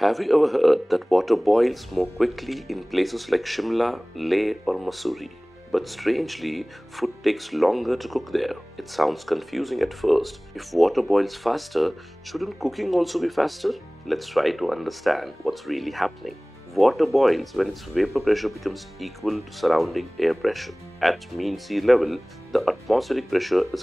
Have you ever heard that water boils more quickly in places like Shimla, Leh, or Mussoorie? But strangely, food takes longer to cook there. It sounds confusing at first. If water boils faster, shouldn't cooking also be faster? Let's try to understand what's really happening. Water boils when its vapor pressure becomes equal to surrounding air pressure. At mean sea level, the atmospheric pressure is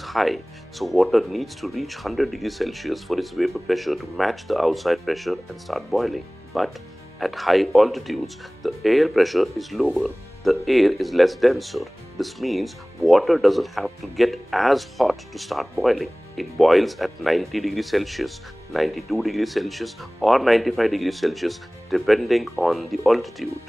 high, so water needs to reach 100 degrees Celsius for its vapor pressure to match the outside pressure and start boiling. But at high altitudes, the air pressure is lower. The air is less denser. This means water doesn't have to get as hot to start boiling. It boils at 90 degrees Celsius, 92 degrees Celsius, or 95 degrees Celsius depending on the altitude.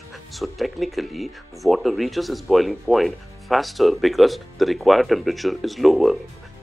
So, technically, water reaches its boiling point faster because the required temperature is lower.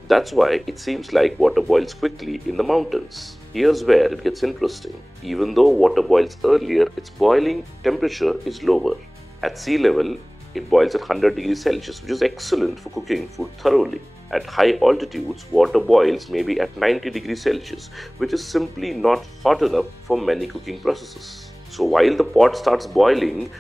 That's why it seems like water boils quickly in the mountains. Here's where it gets interesting. Even though water boils earlier, its boiling temperature is lower. At sea level, it boils at 100 degrees Celsius, which is excellent for cooking food thoroughly. At high altitudes, water boils maybe at 90 degrees Celsius, which is simply not hot enough for many cooking processes. So while the pot starts boiling,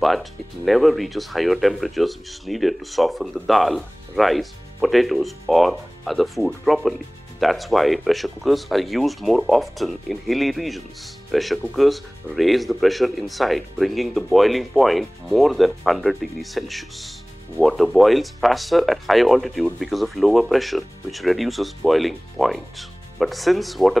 but it never reaches higher temperatures which is needed to soften the dal, rice, potatoes, or other food properly. That's why pressure cookers are used more often in hilly regions. Pressure cookers raise the pressure inside, bringing the boiling point more than 100 degrees Celsius. Water boils faster at high altitude because of lower pressure, which reduces boiling point. But since water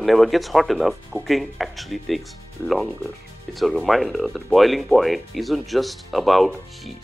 never gets hot enough, cooking actually takes longer. It's a reminder that boiling point isn't just about heat,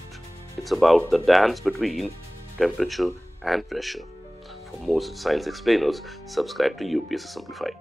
it's about the dance between temperature and pressure. For more science explainers, subscribe to UPSC Simplified.